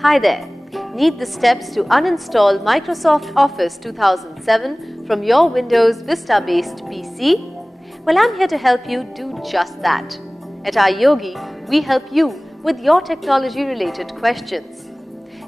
Hi there. Need the steps to uninstall Microsoft Office 2007 from your Windows Vista based PC? Well, I'm here to help you do just that. At iYogi, we help you with your technology related questions.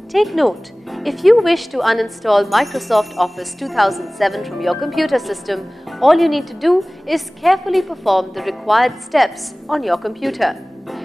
Take note, if you wish to uninstall Microsoft Office 2007 from your computer system, all you need to do is carefully perform the required steps on your computer.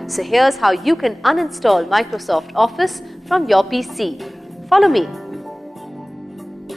So here's how you can uninstall Microsoft Office from your PC. Follow me.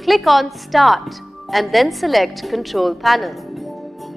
Click on Start and then select Control Panel.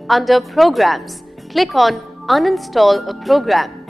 Under Programs, click on Uninstall a program.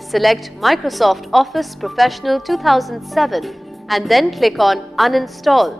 Select Microsoft Office Professional 2007 and then click on Uninstall.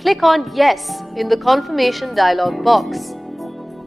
Click on Yes in the confirmation dialog box.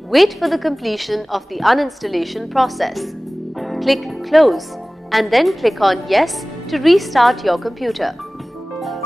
Wait for the completion of the uninstallation process click Close and then click on Yes to restart your computer.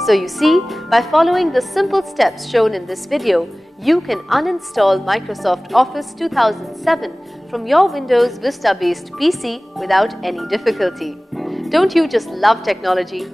So you see, by following the simple steps shown in this video, you can uninstall Microsoft Office 2007 from your Windows Vista-based PC without any difficulty. Don't you just love technology?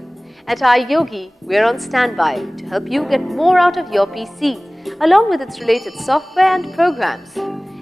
At iYogi, we're on standby to help you get more out of your PC, along with its related software and programs.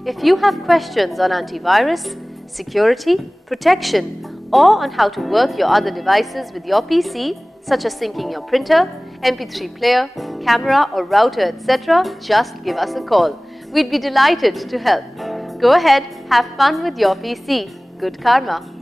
If you have questions on antivirus, security, protection, or on how to work your other devices with your PC, such as syncing your printer, MP3 player, camera or router, etc., just give us a call. We'd be delighted to help. Go ahead, have fun with your PC. Good karma.